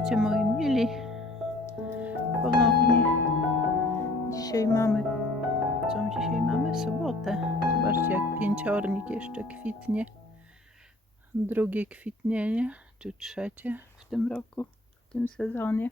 Witajcie moi mili. Ponownie. Dzisiaj mamy. Co dzisiaj mamy? Sobotę. Zobaczcie, jak pięciornik jeszcze kwitnie. Drugie kwitnienie, czy trzecie w tym roku, w tym sezonie.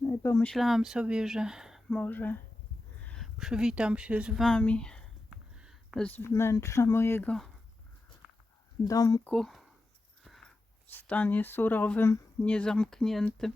No i pomyślałam sobie, że może przywitam się z Wami z wnętrza mojego domku w stanie surowym, niezamkniętym.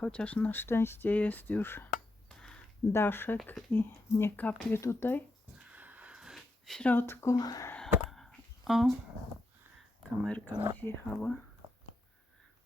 Chociaż na szczęście jest już daszek i nie kapie tutaj w środku. O, kamerka mi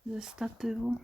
ze statywu.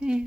I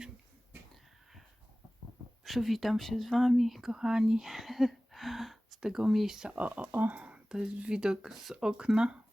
przywitam się z Wami, kochani, z tego miejsca. O, o, o, to jest widok z okna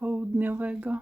południowego.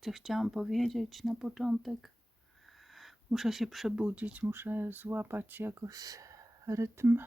Co chciałam powiedzieć na początek? Muszę się przebudzić, muszę złapać jakoś rytm.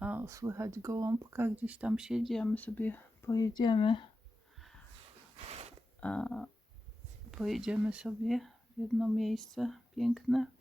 O, słychać gołąbka gdzieś tam siedzi, a my sobie pojedziemy. A, pojedziemy sobie w jedno miejsce piękne.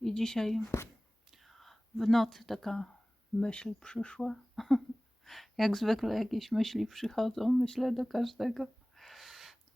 I dzisiaj w nocy taka myśl przyszła. Jak zwykle jakieś myśli przychodzą, myślę do każdego.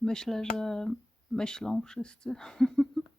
Myślę, że myślą wszyscy.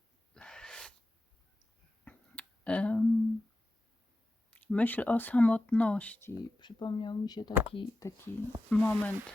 Myśl o samotności. Przypomniał mi się taki, taki moment,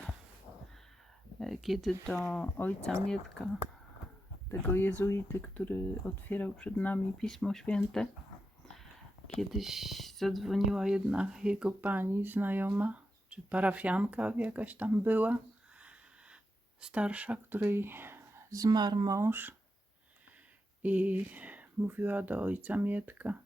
e, kiedy do ojca Mietka, tego jezuity, który otwierał przed nami Pismo Święte, kiedyś zadzwoniła jedna jego pani znajoma, czy parafianka jakaś tam była, starsza, której zmarł mąż i mówiła do ojca Mietka.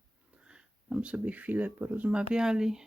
Tam sobie chwilę porozmawiali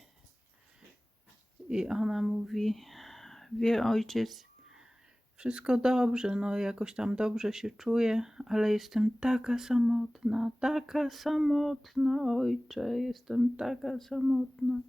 i ona mówi, wie ojciec, wszystko dobrze, no jakoś tam dobrze się czuję, ale jestem taka samotna, taka samotna, ojcze, jestem taka samotna.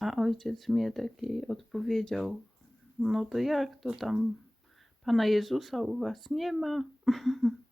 A ojciec mnie taki odpowiedział, no to jak to tam Pana Jezusa u was nie ma?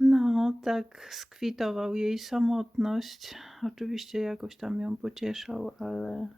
No, tak skwitował jej samotność. Oczywiście jakoś tam ją pocieszał, ale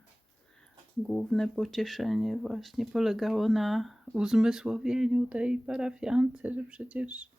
główne pocieszenie właśnie polegało na uzmysłowieniu tej parafiance, że przecież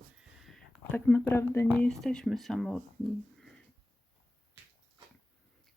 tak naprawdę nie jesteśmy samotni.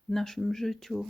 W naszym życiu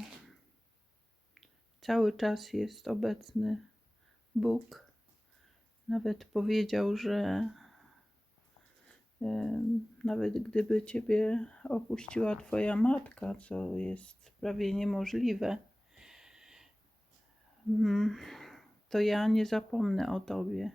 cały czas jest obecny Bóg. Nawet powiedział, że Nawet gdyby Ciebie opuściła Twoja matka, co jest prawie niemożliwe, to ja nie zapomnę o Tobie.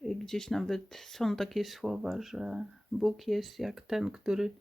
I Gdzieś nawet są takie słowa, że Bóg jest jak ten, który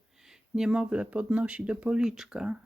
niemowlę podnosi do policzka.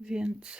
Więc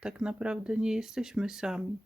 tak naprawdę nie jesteśmy sami.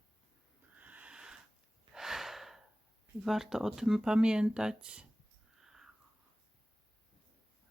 Warto o tym pamiętać.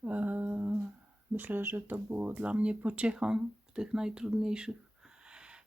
E, Myślę, że to było dla mnie pociechą tych najtrudniejszych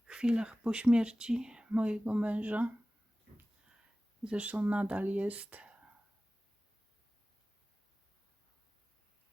chwilach po śmierci mojego męża. Zresztą nadal jest.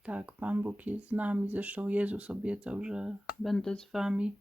Tak, Pan Bóg jest z nami. Zresztą Jezus obiecał, że będę z Wami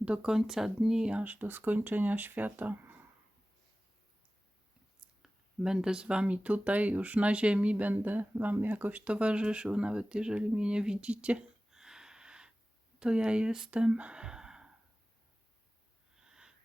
do końca dni, aż do skończenia świata. Będę z wami tutaj, już na ziemi, będę wam jakoś towarzyszył, nawet jeżeli mnie nie widzicie, to ja jestem.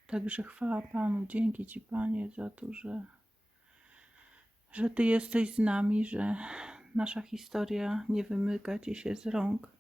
Także chwała Panu, dzięki Ci Panie za to, że, że Ty jesteś z nami, że nasza historia nie wymyka Ci się z rąk.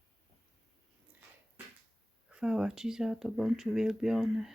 Chwała Ci za to, bądź uwielbiony,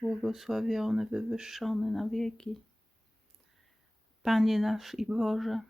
błogosławiony, wywyższony na wieki. Panie nasz i Boże.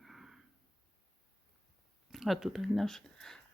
A tutaj nasz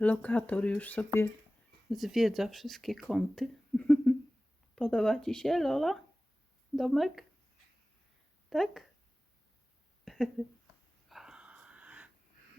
lokator już sobie zwiedza wszystkie kąty. Podoba Ci się, Lola? Domek? Tak?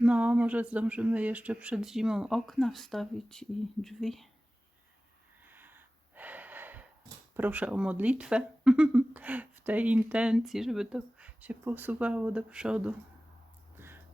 No, może zdążymy jeszcze przed zimą okna wstawić i drzwi. Proszę o modlitwę w tej intencji, żeby to się posuwało do przodu.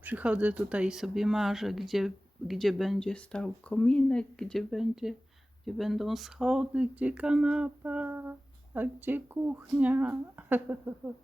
Przychodzę tutaj i sobie marzę, gdzie, gdzie będzie stał kominek, gdzie, będzie, gdzie będą schody, gdzie kanapa, a gdzie kuchnia.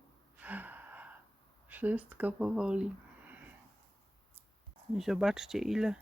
Wszystko powoli. Zobaczcie, ile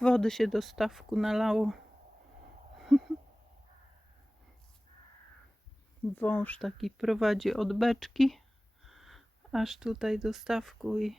wody się do stawku nalało. Wąż taki prowadzi od beczki aż tutaj do stawku i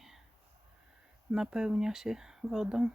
napełnia się wodą.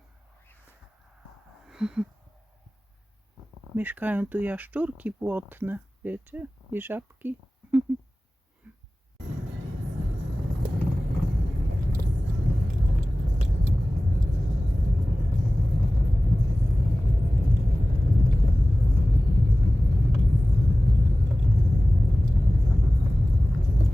Mieszkają tu jaszczurki błotne, wiecie, i żabki.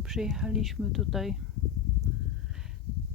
Przyjechaliśmy tutaj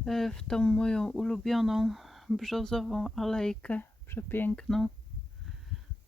e, w tą moją ulubioną brzozową alejkę przepiękną.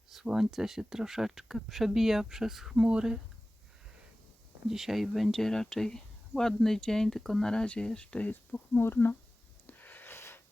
Słońce się troszeczkę przebija przez chmury. Dzisiaj będzie raczej ładny dzień, tylko na razie jeszcze jest pochmurno.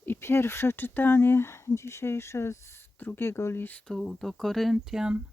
I pierwsze czytanie dzisiejsze z drugiego listu do Koryntian.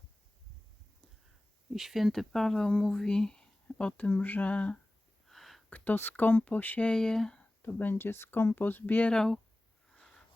I święty Paweł mówi o tym, że kto skąpo sieje, to będzie skąpo zbierał,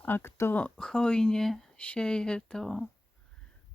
a kto hojnie sieje, to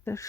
też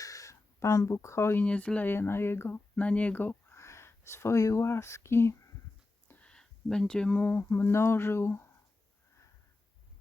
Pan Bóg hojnie zleje na, jego, na niego swoje łaski. Będzie mu mnożył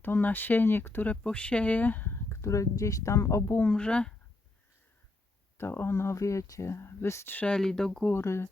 to nasienie, które posieje, które gdzieś tam obumrze, to ono, wiecie, wystrzeli do góry,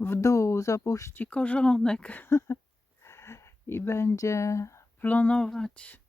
w dół zapuści korzonek i będzie plonować.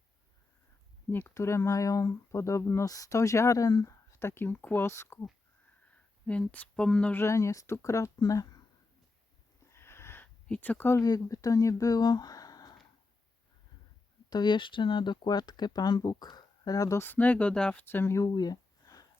Niektóre mają podobno 100 ziaren w takim kłosku, więc pomnożenie stukrotne. I cokolwiek by to nie było, to jeszcze na dokładkę Pan Bóg radosnego dawcę miłuje.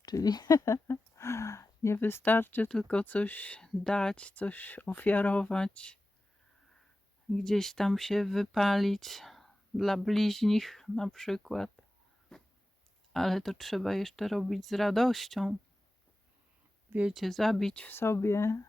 Czyli nie wystarczy tylko coś dać, coś ofiarować, gdzieś tam się wypalić dla bliźnich na przykład, ale to trzeba jeszcze robić z radością. Wiecie, zabić w sobie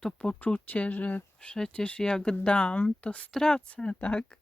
to poczucie, że przecież jak dam, to stracę, tak?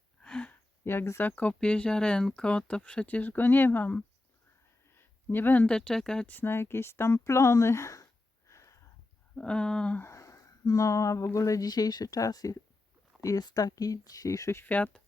Jak zakopię ziarenko, to przecież go nie mam. Nie będę czekać na jakieś tam plony. E, No, a w ogóle dzisiejszy czas je- jest taki, dzisiejszy świat.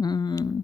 Mm.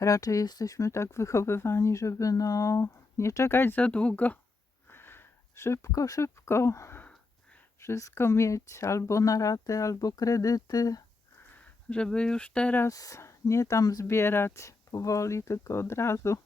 Raczej jesteśmy tak wychowywani, żeby no nie czekać za długo. Szybko, szybko wszystko mieć albo na ratę, albo kredyty, żeby już teraz nie tam zbierać powoli, tylko od razu.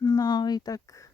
No i tak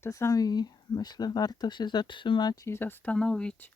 czasami myślę, warto się zatrzymać i zastanowić,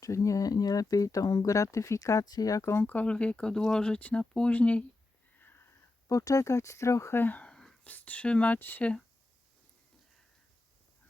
czy nie, nie lepiej tą gratyfikację jakąkolwiek odłożyć na później, poczekać trochę, wstrzymać się.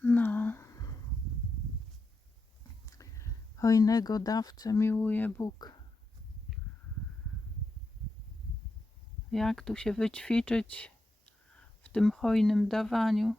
No. Hojnego dawcę miłuje Bóg. Jak tu się wyćwiczyć w tym hojnym dawaniu?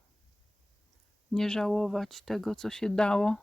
Nie żałować tego, co się dało.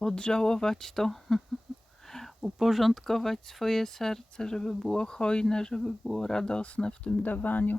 Odżałować to, uporządkować swoje serce, żeby było hojne, żeby było radosne w tym dawaniu.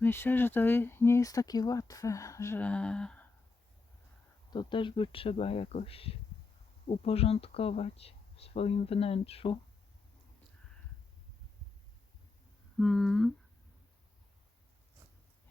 Myślę, że to nie jest takie łatwe, że to też by trzeba jakoś uporządkować w swoim wnętrzu. Hmm.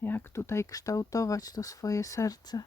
Jak tutaj kształtować to swoje serce?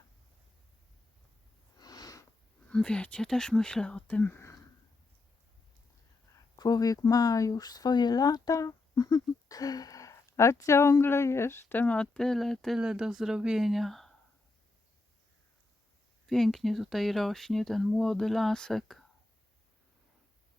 Wiecie, też myślę o tym. Człowiek ma już swoje lata, a ciągle jeszcze ma tyle, tyle do zrobienia. Pięknie tutaj rośnie ten młody lasek.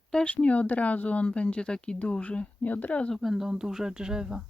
Też nie od razu on będzie taki duży. Nie od razu będą duże drzewa.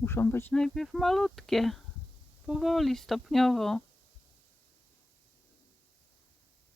Muszą być najpierw malutkie. Powoli, stopniowo.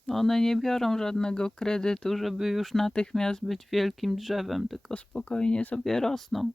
One nie biorą żadnego kredytu, żeby już natychmiast być wielkim drzewem, tylko spokojnie sobie rosną.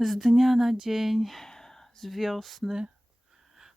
Z dnia na dzień, z wiosny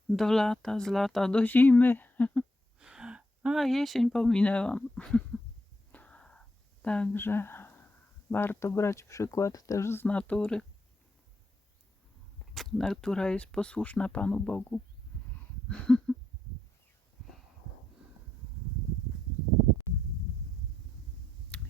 do lata, z lata do zimy. A jesień pominęłam. Także warto brać przykład też z natury. Natura jest posłuszna Panu Bogu.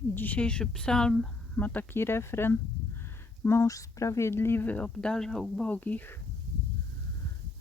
Dzisiejszy psalm ma taki refren: Mąż sprawiedliwy obdarza ubogich.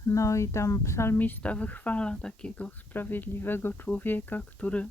No i tam psalmista wychwala takiego sprawiedliwego człowieka, który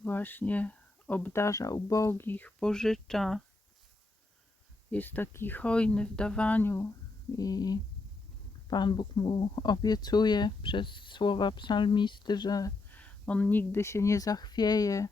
właśnie obdarza ubogich, pożycza, jest taki hojny w dawaniu i Pan Bóg mu obiecuje przez słowa psalmisty, że on nigdy się nie zachwieje,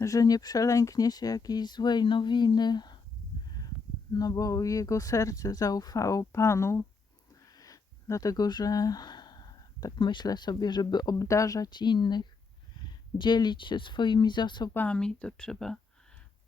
że nie przelęknie się jakiejś złej nowiny, no bo jego serce zaufało Panu, dlatego że tak myślę sobie, żeby obdarzać innych, dzielić się swoimi zasobami, to trzeba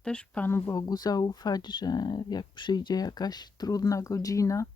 też Panu Bogu zaufać, że jak przyjdzie jakaś trudna godzina,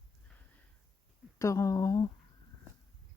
to,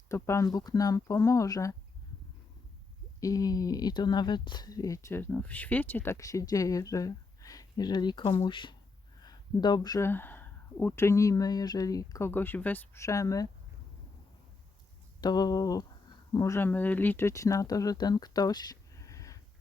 to Pan Bóg nam pomoże. I, I to nawet, wiecie, no w świecie tak się dzieje, że jeżeli komuś dobrze uczynimy, jeżeli kogoś wesprzemy, to możemy liczyć na to, że ten ktoś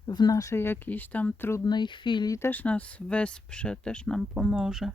w naszej jakiejś tam trudnej chwili też nas wesprze, też nam pomoże.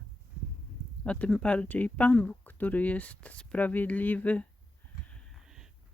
A tym bardziej Pan Bóg, który jest sprawiedliwy,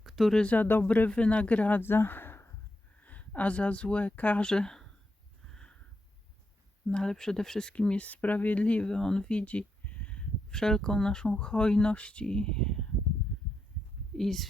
który za dobre wynagradza, a za złe karze. No ale przede wszystkim jest sprawiedliwy. On widzi wszelką naszą hojność i, i z,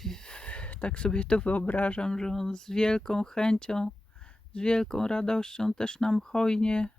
tak sobie to wyobrażam, że On z wielką chęcią, z wielką radością też nam hojnie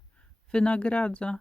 wynagradza.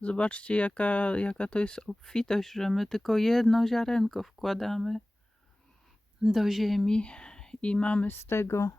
Zobaczcie, jaka, jaka to jest obfitość, że my tylko jedno ziarenko wkładamy do ziemi i mamy z tego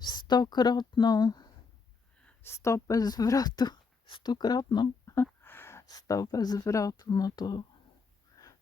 stokrotną stopę zwrotu, stukrotną stopę zwrotu, no to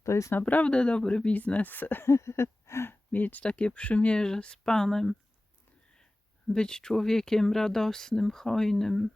to jest naprawdę dobry biznes. Mieć takie przymierze z Panem, być człowiekiem radosnym, hojnym,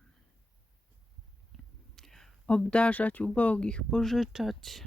obdarzać ubogich, pożyczać.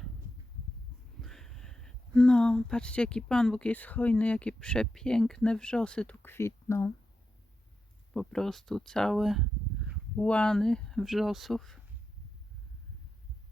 No, patrzcie, jaki Pan Bóg jest hojny, jakie przepiękne wrzosy tu kwitną. Po prostu całe łany wrzosów.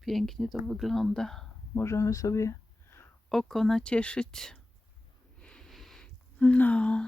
Pięknie to wygląda. Możemy sobie oko nacieszyć. No.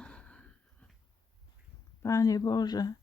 Panie Boże,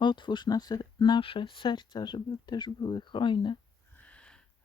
otwórz nasze, nasze serca, żeby też były hojne.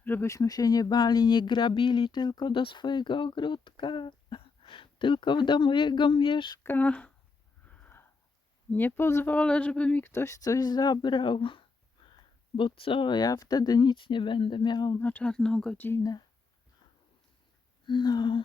Żebyśmy się nie bali, nie grabili tylko do swojego ogródka, tylko do mojego mieszka. Nie pozwolę, żeby mi ktoś coś zabrał, bo co, ja wtedy nic nie będę miał na czarną godzinę. No.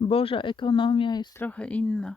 Boża ekonomia jest trochę inna.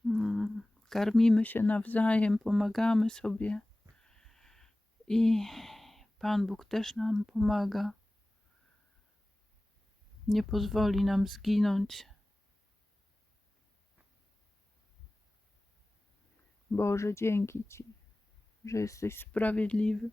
Mm, karmimy się nawzajem, pomagamy sobie i Pan Bóg też nam pomaga. Nie pozwoli nam zginąć. Boże, dzięki Ci, że jesteś sprawiedliwy,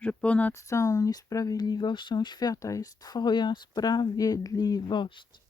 że ponad całą niesprawiedliwością świata jest Twoja sprawiedliwość.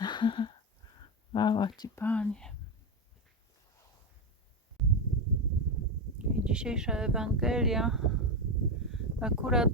Chwała Ci, Panie. Dzisiejsza Ewangelia, akurat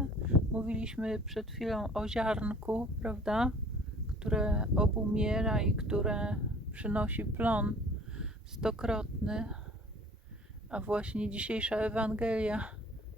mówiliśmy przed chwilą o ziarnku, prawda? Które obumiera i które przynosi plon stokrotny. A właśnie dzisiejsza Ewangelia,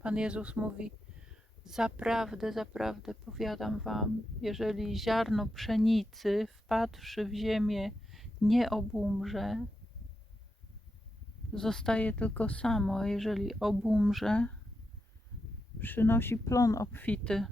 Pan Jezus mówi: Zaprawdę, zaprawdę powiadam wam, jeżeli ziarno pszenicy wpadłszy w ziemię nie obumrze, zostaje tylko samo, a jeżeli obumrze, przynosi plon obfity.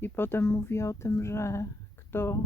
I potem mówi o tym, że kto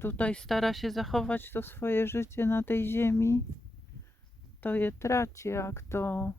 tutaj stara się zachować to swoje życie na tej ziemi, to je traci, a kto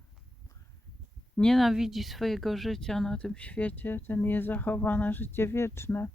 nienawidzi swojego życia na tym świecie, ten je zachowa na życie wieczne.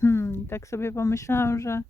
Hmm, i tak sobie pomyślałam, że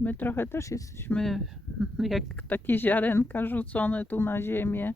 my trochę też jesteśmy jak takie ziarenka rzucone tu na ziemię.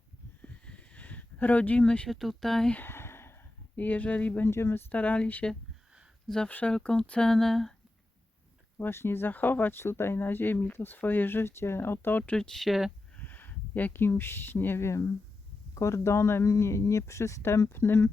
Rodzimy się tutaj i jeżeli będziemy starali się za wszelką cenę właśnie zachować tutaj na ziemi to swoje życie, otoczyć się jakimś, nie wiem, kordonem nie, nieprzystępnym,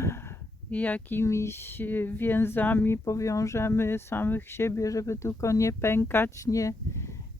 jakimiś więzami powiążemy samych siebie, żeby tylko nie pękać, nie,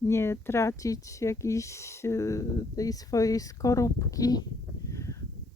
nie tracić jakiejś y, tej swojej skorupki,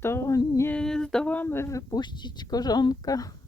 to nie zdołamy wypuścić korzonka.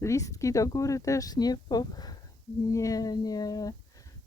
Listki do góry też nie, po, nie, nie,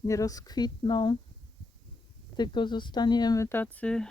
nie rozkwitną, tylko zostaniemy tacy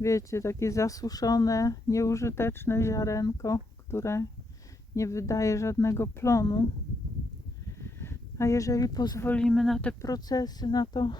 wiecie, takie zasuszone, nieużyteczne ziarenko, które nie wydaje żadnego plonu. A jeżeli pozwolimy na te procesy, na to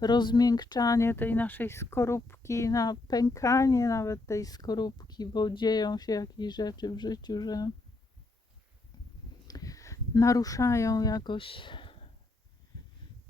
rozmiękczanie tej naszej skorupki, na pękanie nawet tej skorupki, bo dzieją się jakieś rzeczy w życiu, że naruszają jakoś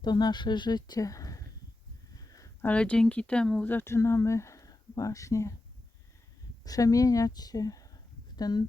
to nasze życie ale dzięki temu zaczynamy właśnie przemieniać się w, ten,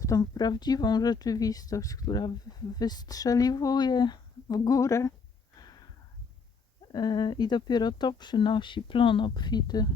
w tą prawdziwą rzeczywistość, która wystrzeliwuje w górę e, i dopiero to przynosi plon obfity.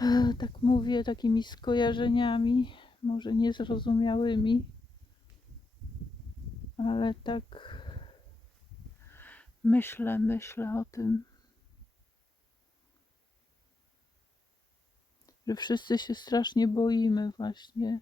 E, tak mówię takimi skojarzeniami, może niezrozumiałymi, ale tak myślę, myślę o tym, że wszyscy się strasznie boimy właśnie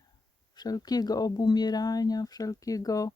wszelkiego obumierania, wszelkiego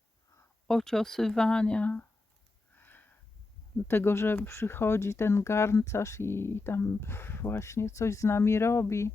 ociosywania, tego, że przychodzi ten garncarz i tam właśnie coś z nami robi.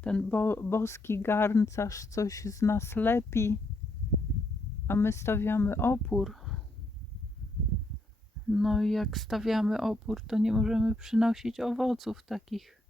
Ten bo, boski garncarz coś z nas lepi, a my stawiamy opór. No i jak stawiamy opór, to nie możemy przynosić owoców takich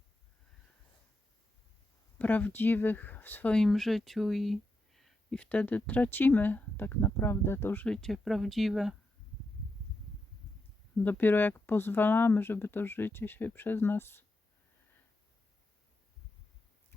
prawdziwych w swoim życiu i, i wtedy tracimy tak naprawdę to życie prawdziwe. Dopiero jak pozwalamy, żeby to życie się przez nas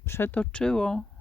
przetoczyło,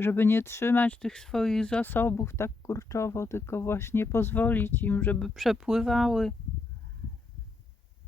żeby nie trzymać tych swoich zasobów tak kurczowo, tylko właśnie pozwolić im, żeby przepływały.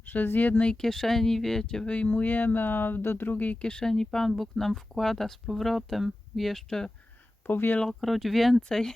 Że z jednej kieszeni, wiecie, wyjmujemy, a do drugiej kieszeni Pan Bóg nam wkłada z powrotem jeszcze powielokroć więcej.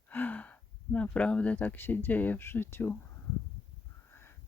Naprawdę tak się dzieje w życiu.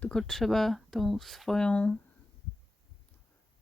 Tylko trzeba tą swoją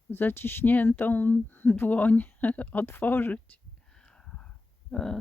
zaciśniętą dłoń otworzyć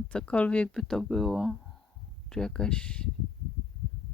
cokolwiek by to było, czy jakaś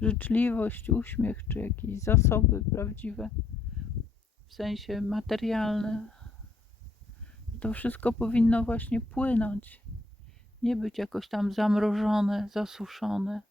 życzliwość, uśmiech, czy jakieś zasoby prawdziwe, w sensie materialne. To wszystko powinno właśnie płynąć Nie być jakoś tam zamrożone, zasuszone.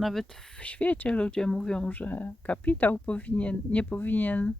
Nawet w świecie ludzie mówią, że kapitał powinien, nie powinien,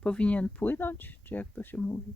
powinien płynąć, czy jak to się mówi,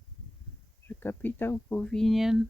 że kapitał powinien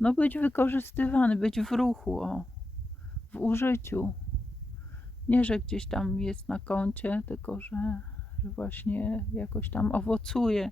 no być wykorzystywany, być w ruchu, o, w użyciu. Nie, że gdzieś tam jest na koncie, tylko że, że właśnie jakoś tam owocuje.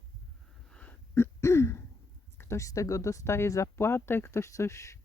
Ktoś z tego dostaje zapłatę, ktoś coś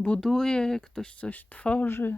buduje, ktoś coś tworzy.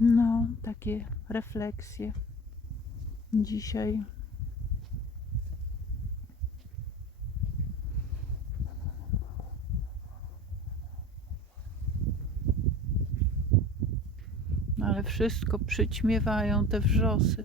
No, takie refleksje dzisiaj. No, ale wszystko przyćmiewają te wrzosy.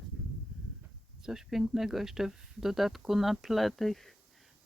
Coś pięknego jeszcze w dodatku na tle tych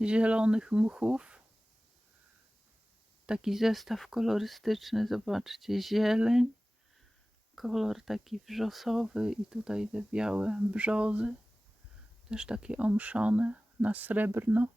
zielonych mchów. Taki zestaw kolorystyczny, zobaczcie, zieleń, kolor taki wrzosowy i tutaj te białe brzozy, też takie omszone na srebrno,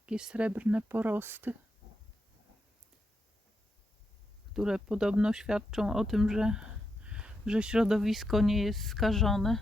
takie srebrne porosty, które podobno świadczą o tym, że, że środowisko nie jest skażone.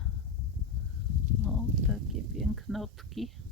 O, takie pięknotki.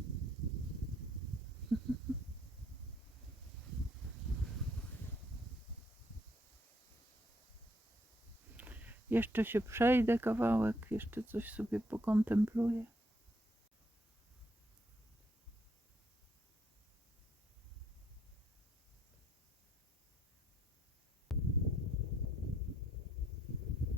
Jeszcze się przejdę kawałek, jeszcze coś sobie pokontempluję.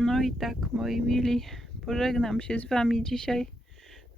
No i tak, moi mili, pożegnam się z Wami dzisiaj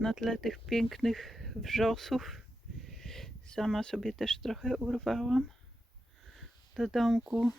na tle tych pięknych wrzosów. Sama sobie też trochę urwałam do domku.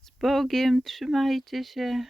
Z Bogiem, trzymajcie się.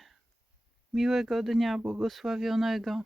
Miłego dnia błogosławionego,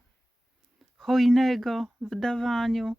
hojnego w dawaniu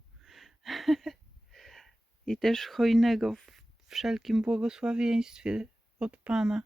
i też hojnego w wszelkim błogosławieństwie od Pana.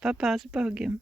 Papa z Bogiem.